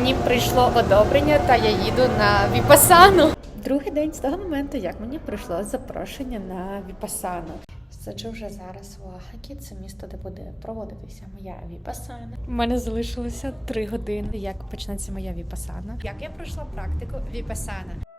мені прийшло одобрення, та я їду на Віпасану. Другий день з того моменту, як мені прийшло запрошення на Віпасану. Сиджу вже зараз в Оахакі, це місто, де буде проводитися моя віпасана. У мене залишилося три години, як почнеться моя віпасана. Як я пройшла практику віпасана.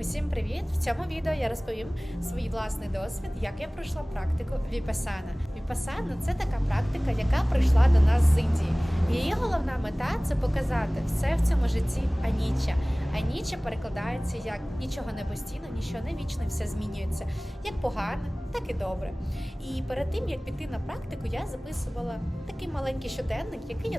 Усім привіт! В цьому відео я розповім свій власний досвід, як я пройшла практику Віпасана. Віпасана це така практика, яка прийшла до нас з Індії. Її головна мета це показати все в цьому житті аніча. Аніча перекладається як нічого не постійно, нічого не вічно, все змінюється, як погане, так і добре. І перед тим як піти на практику, я записувала такий маленький щоденник, який я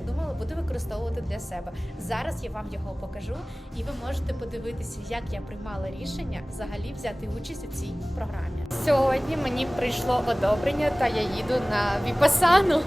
думала буду використовувати для себе. Зараз я вам його покажу, і ви можете подивитися, як я приймала рішення взагалі взяти участь у цій програмі. Сьогодні мені прийшло одобрення, та я їду на віпасану.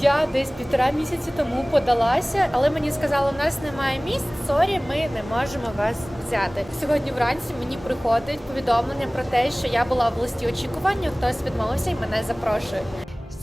Я десь півтора місяці тому подалася, але мені сказали, у нас немає місць. Сорі, ми не можемо вас взяти. Сьогодні вранці мені приходить повідомлення про те, що я була в листі очікування. Хтось відмовився і мене запрошує.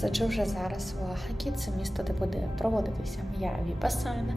Сиджу вже зараз в Оахакі, це місто, де буде проводитися моя віпасана.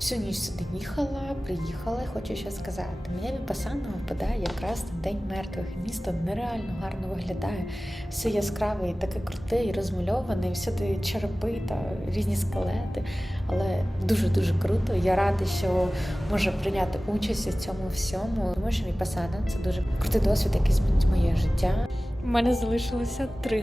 Всю ніч сюди їхала, приїхала. Хочу ще сказати, моя віпасана випадає якраз на день мертвих. Місто нереально гарно виглядає. Все яскраве і таке круте, і розмальоване, і всюди черепи та різні скелети. Але дуже дуже круто. Я рада, що можу прийняти участь у цьому всьому. Тому що віпасана це дуже крутий досвід, який змінить моє життя. У мене залишилося три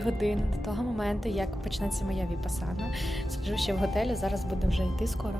години до того моменту, як почнеться моя віпасана. Сиджу ще в готелі, зараз буду вже йти скоро.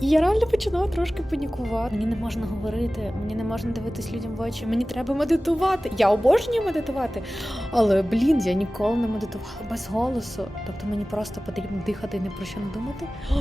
І я реально починала трошки панікувати. Мені не можна говорити, мені не можна дивитись людям в очі. Мені треба медитувати. Я обожнюю медитувати. Але блін, я ніколи не медитувала без голосу. Тобто мені просто потрібно дихати і ні про що не думати.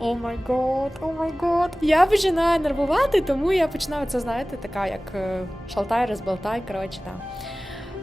О май год, о май год. Я починаю нервувати, тому я починаю це, знаєте, така як е, шалтай, розбалтай, коротше, там.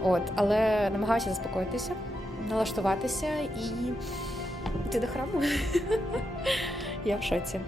От, але намагаюся заспокоїтися, налаштуватися і йти до храму. Я в шоці.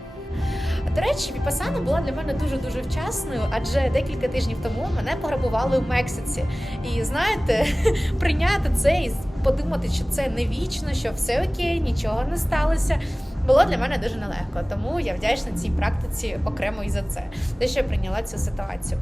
До речі, Віпасана була для мене дуже дуже вчасною, адже декілька тижнів тому мене пограбували в Мексиці. І знаєте, прийняти це і подумати, що це не вічно, що все окей, нічого не сталося. Було для мене дуже нелегко, тому я вдячна цій практиці окремо і за це, те, що я прийняла цю ситуацію.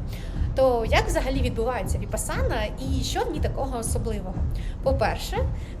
То як взагалі відбувається віпасана і що в ній такого особливого? По-перше,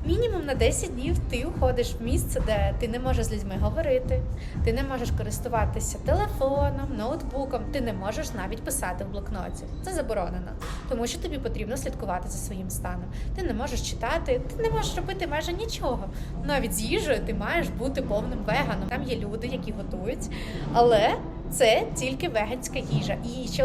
мінімум на 10 днів ти уходиш в місце, де ти не можеш з людьми говорити, ти не можеш користуватися телефоном, ноутбуком, ти не можеш навіть писати в блокноті. Це заборонено, тому що тобі потрібно слідкувати за своїм станом. Ти не можеш читати, ти не можеш робити майже нічого. Навіть з їжею ти маєш бути повним веганом. Там є люди, які готують, але це тільки веганська їжа. І ще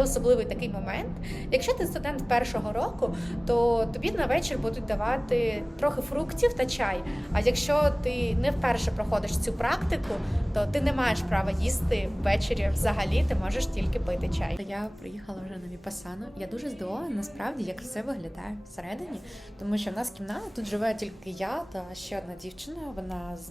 особливий такий момент. Якщо ти студент першого року, то тобі на вечір будуть давати трохи фруктів та чай. А якщо ти не вперше проходиш цю практику, то ти не маєш права їсти ввечері взагалі, ти можеш тільки пити чай. Я приїхала вже на Віпасану. Я дуже здивована, насправді, як все виглядає всередині, тому що в нас кімната тут живе тільки я та ще одна дівчина, вона з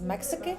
Мексики.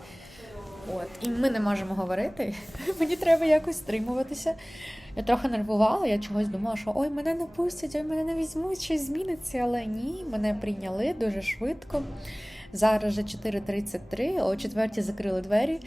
От, і ми не можемо говорити. Мені треба якось стримуватися. Я трохи нервувала, я чогось думала, що ой, мене не пустять, ой, мене не візьмуть, щось зміниться, але ні, мене прийняли дуже швидко. Зараз вже 4.33, о 4 закрили двері,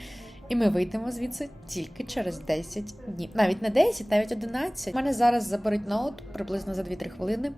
і ми вийдемо звідси тільки через 10 днів. Навіть не 10, навіть 11. У мене зараз заберуть ноут приблизно за 2-3 хвилини.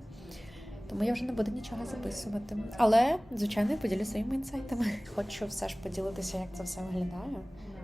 Тому я вже не буду нічого записувати. Але, звичайно, я поділю своїми інсайтами. Хочу все ж поділитися, як це все виглядає.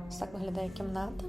Ось так виглядає кімната.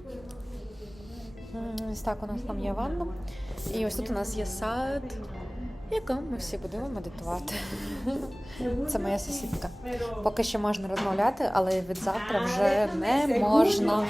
Ось так у нас там є ванна. І ось тут у нас є сад, в якому ми всі будемо медитувати. Це моя сусідка. Поки що можна розмовляти, але від завтра вже не можна.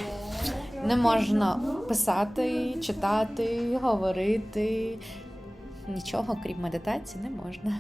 Не можна писати, читати, говорити. Нічого, крім медитації, не можна.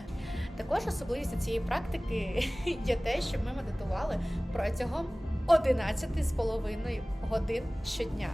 Також особливістю цієї практики є те, що ми медитували протягом 11 з половиною годин щодня.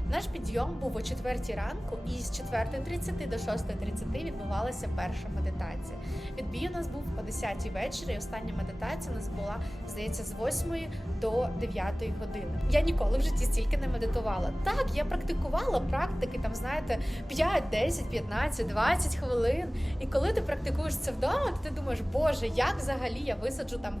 Наш підйом був о 4 ранку, і з 4.30 до 6.30 відбувалася перша медитація. Відбій у нас був о 10 вечора, і остання медитація у нас була, здається, з 8 до 9 години. Я ніколи в житті стільки не медитувала. Так, я практикувала практики, там знаєте, 5, 10, 15, 20 хвилин. І коли ти практикуєш це вдома, то ти думаєш, боже, як взагалі я висаджу там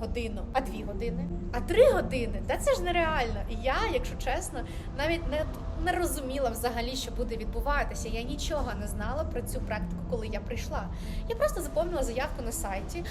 годину, а дві години, а три години. Та це ж нереально. І я, якщо чесно, навіть не, не розуміла взагалі, що буде відбуватися. Я нічого не знала про цю практику, коли я прийшла. Я просто заповнила заявку на сайті.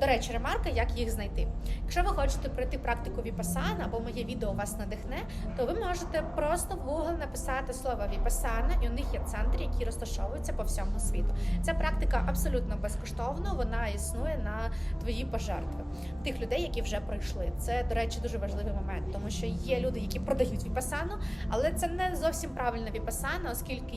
До речі, ремарка, як їх знайти. Якщо ви хочете пройти практику Віпасана або моє відео вас надихне, то ви можете просто в Google написати слово Віпасана, і у них є центри, які розташовуються по всьому світу. Ця практика абсолютно безкоштовна, вона існує на твої пожертви тих людей, які вже пройшли. Це, до речі, дуже важливий момент, тому що є люди, які продають Віпасану, але це не зовсім правильна Віпасана, оскільки,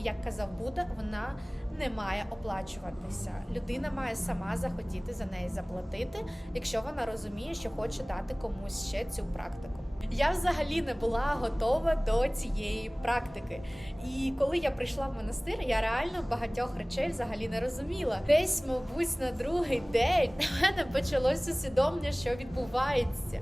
як казав Будда, вона не має оплачуватися. Людина має сама захотіти за неї заплатити, якщо вона розуміє, що хоче дати комусь ще цю практику. Я взагалі не була готова до цієї практики. І коли я прийшла в монастир, я реально багатьох речей взагалі не розуміла. Десь, мабуть, на другий день на мене почалося усвідомлення, що відбувається.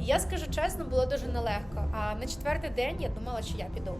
І я скажу чесно, було дуже нелегко. А на четвертий день я думала, що я піду.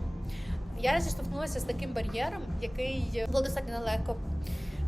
Я зіштовхнулася з таким бар'єром, який було достатньо нелегко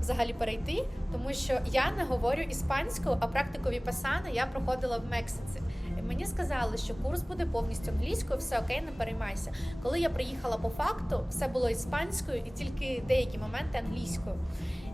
взагалі перейти, тому що я не говорю іспанською, а практику віпасана я проходила в Мексиці. Мені сказали, що курс буде повністю англійською, все окей, не переймайся. Коли я приїхала по факту, все було іспанською і тільки деякі моменти англійською.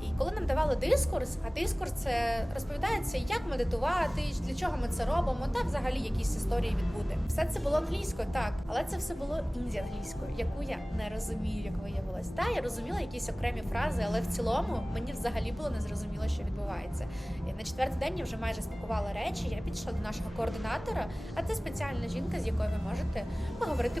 І коли нам давали дискурс, а дискурс це розповідається, як медитувати, для чого ми це робимо, та взагалі якісь історії відбуде. Все це було англійською, так, але це все було інді англійською, яку я не розумію, як виявилось. Та я розуміла якісь окремі фрази, але в цілому мені взагалі було незрозуміло, що відбувається. І на четвертий день я вже майже спакувала речі. Я підійшла до нашого координатора, а це спеціальна жінка, з якою ви можете поговорити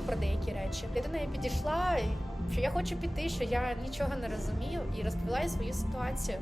про деякі речі. Я до неї підійшла і що я хочу піти, що я нічого не розумію, і розповіла їй свою ситуацію.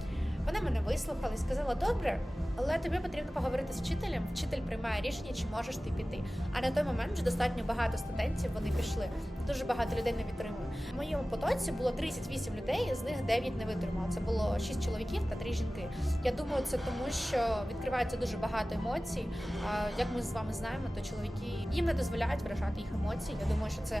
Вона мене вислухала і сказала: добре, але тобі потрібно поговорити з вчителем. Вчитель приймає рішення, чи можеш ти піти. А на той момент вже достатньо багато студентів вони пішли. Дуже багато людей не витримує. В моєму потоці було 38 людей, з них 9 не витримало. Це було 6 чоловіків та 3 жінки. Я думаю, це тому, що відкривається дуже багато емоцій. А як ми з вами знаємо, то чоловіки їм не дозволяють виражати їх емоції. Я думаю, що це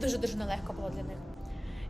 дуже дуже нелегко було для них.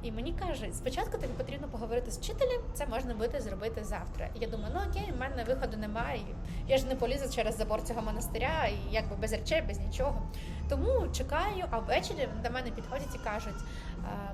І мені кажуть, спочатку тобі потрібно поговорити з вчителем, це можна буде зробити завтра. І я думаю, ну окей, в мене виходу немає. Я ж не полізу через забор цього монастиря, і якби без речей, без нічого. Тому чекаю, а ввечері до мене підходять і кажуть: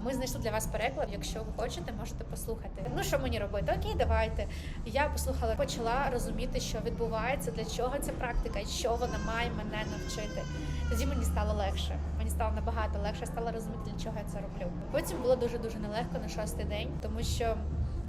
ми знайшли для вас переклад. Якщо ви хочете, можете послухати. Ну що мені робити? Окей, давайте. Я послухала, почала розуміти, що відбувається, для чого ця практика, і що вона має мене навчити. Тоді мені стало легше. Мені стало набагато легше, я стала розуміти, для чого я це роблю. Потім було дуже дуже нелегко на шостий день, тому що.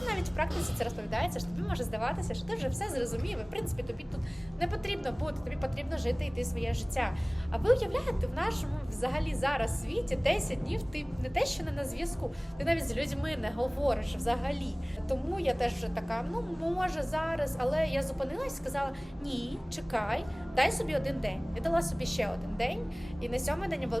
Навіть в практиці це розповідається, що тобі може здаватися, що ти вже все зрозумів. І в принципі тобі тут не потрібно бути, тобі потрібно жити і йти своє життя. А ви уявляєте, в нашому взагалі зараз світі 10 днів ти не те, що не на зв'язку, ти навіть з людьми не говориш взагалі. Тому я теж вже така, ну може зараз, але я зупинилась і сказала: ні, чекай, дай собі один день. Я дала собі ще один день, і на сьомий день я була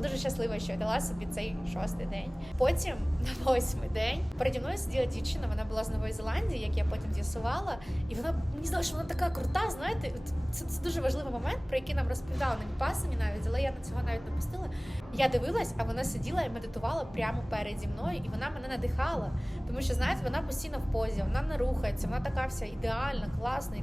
дуже щаслива, що я дала собі цей шостий день. Потім на восьмий день переді мною сиділа дівчина, вона була з Нової Зеландії, як я потім з'ясувала, і вона мені здалося, що вона така крута. Знаєте, це, це дуже важливий момент, про який нам розповідали на Віпасані навіть, але я на цього навіть не пустила. Я дивилась, а вона сиділа і медитувала прямо переді мною, і вона мене надихала. Тому що знаєте, вона постійно в позі, вона не рухається, вона така вся ідеальна, класна і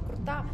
крута.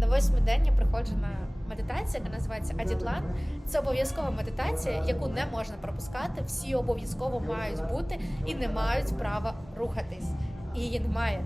На восьмий день я приходжу на медитацію, яка називається Адітлан. Це обов'язкова медитація, яку не можна пропускати. Всі обов'язково мають бути і не мають права рухатись. І її немає.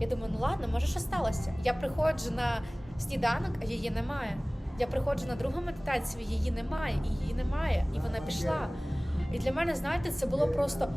Я думаю, ну ладно, може, що сталося. Я приходжу на сніданок, а її немає. Я приходжу на другу медитацію, її немає, і її немає, і вона пішла. І для мене, знаєте, це було просто.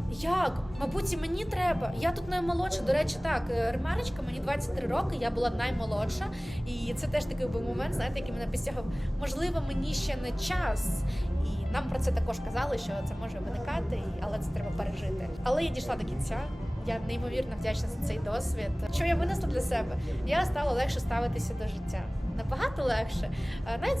Як? Мабуть, і мені треба. Я тут наймолодша. До речі, так, е, ремарочка, мені 23 роки, я була наймолодша. І це теж такий був момент, знаєте, який мене підстягав. Можливо, мені ще не час. І нам про це також казали, що це може виникати, але це треба пережити. Але я дійшла до кінця. Я неймовірно вдячна за цей досвід. Що я винесла для себе? Я стала легше ставитися до життя. Набагато легше. Е, Навіть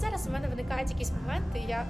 зараз у мене виникають якісь моменти, і я.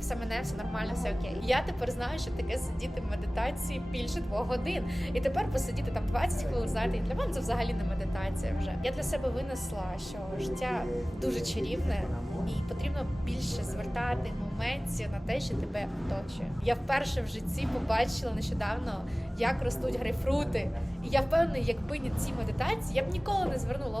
Все мене, все нормально, все окей. Я тепер знаю, що таке сидіти в медитації більше двох годин. І тепер посидіти там 20 хвилин, знаєте, для мене це взагалі не медитація вже. Я для себе винесла, що життя дуже чарівне і потрібно більше звертати моментів на те, що тебе оточує. Я вперше в житті побачила нещодавно, як ростуть грейпфрути. І я впевнена, якби не ці медитації, я б ніколи не звернула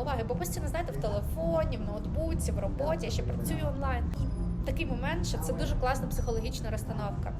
уваги, бо постійно знаєте в телефоні, в ноутбуці, в роботі, я ще працюю онлайн. І такий момент, що це дуже класна психологічна розстановка.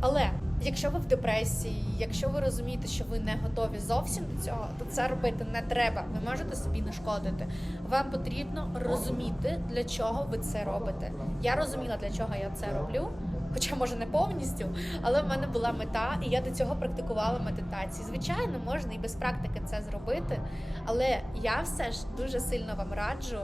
Але якщо ви в депресії, якщо ви розумієте, що ви не готові зовсім до цього, то це робити не треба. Ви можете собі не шкодити. Вам потрібно розуміти, для чого ви це робите. Я розуміла, для чого я це роблю. Хоча може не повністю, але в мене була мета, і я до цього практикувала медитації. Звичайно, можна і без практики це зробити, але я все ж дуже сильно вам раджу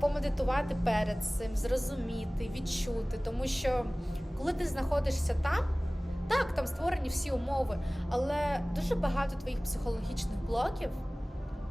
помедитувати перед цим, зрозуміти, відчути, тому що коли ти знаходишся там. Так, там створені всі умови, але дуже багато твоїх психологічних блоків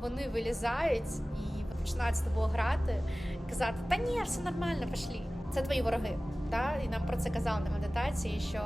вони вилізають і починають з тобою грати і казати: Та ні, все нормально, пошлі. Це твої вороги. Та? І нам про це казали на медитації, що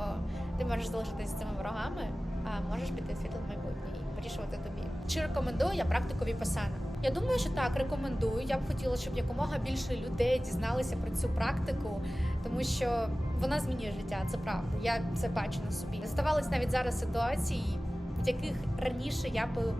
ти можеш залишитися з цими ворогами, а можеш піти в світле майбутнє і вирішувати тобі. Чи рекомендую я практику Віпасана? Я думаю, що так, рекомендую. Я б хотіла, щоб якомога більше людей дізналися про цю практику, тому що вона змінює життя, це правда. Я це бачу на собі. Ставались навіть зараз ситуації, в яких раніше я би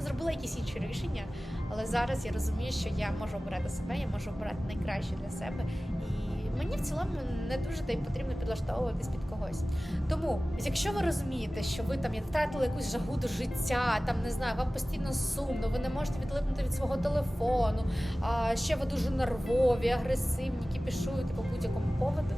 зробила якісь інші рішення, але зараз я розумію, що я можу обирати себе, я можу обирати найкраще для себе. І мені в цілому не дуже та й потрібно підлаштовуватись під когось. Тому, якщо ви розумієте, що ви там втратили якусь жагу до життя, там не знаю, вам постійно сумно, ви не можете відлипнути від свого телефону, а ще ви дуже нервові, агресивні, кіпішуєте по будь-якому поводу,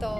то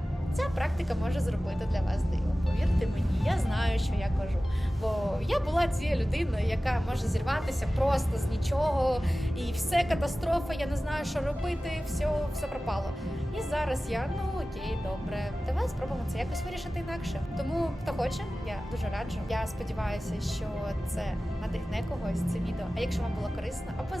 ця практика може зробити для вас диво. Повірте мені, я знаю, що я кажу. Бо я була цією людиною, яка може зірватися просто з нічого, і все катастрофа, я не знаю, що робити, все, все пропало. І зараз я ну окей, добре, давай спробуємо це якось вирішити інакше. Тому хто хоче, я дуже раджу. Я сподіваюся, що це надихне когось це відео. А якщо вам було корисно, або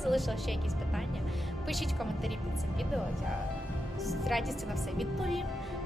залишила ще якісь питання, пишіть коментарі під цим відео. Я з радістю на все відповім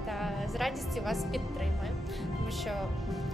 та з радістю вас підтримую, тому що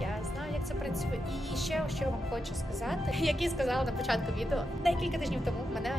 я знаю, як це працює. І ще що вам хочу сказати, як і сказала на початку відео, декілька тижнів тому мене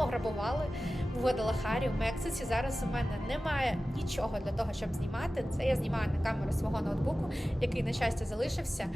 пограбували в Гвадалахарі, в Мексиці. Зараз у мене немає нічого для того, щоб знімати. Це я знімаю на камеру свого ноутбуку, який на щастя залишився.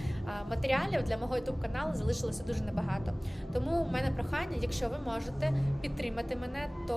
Матеріалів для мого youtube каналу залишилося дуже небагато. Тому у мене прохання, якщо ви можете підтримати мене, то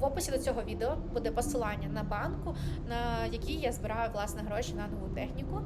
в описі до цього відео буде посилання на банку, на якій я збираю власне гроші на нову техніку.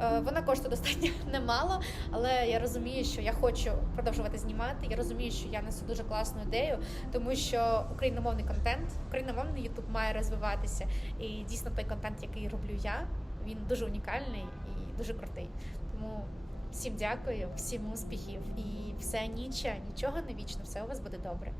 Е, Вона коштує достатньо немало, але я розумію, що я хочу продовжувати знімати. Я розумію, що я несу дуже класну ідею, тому що україномовний контент, україномовний Ютуб має розвиватися. І дійсно той контент, який роблю я, він дуже унікальний і дуже крутий. Тому всім дякую, всім успіхів і все ніче, нічого не вічно, все у вас буде добре.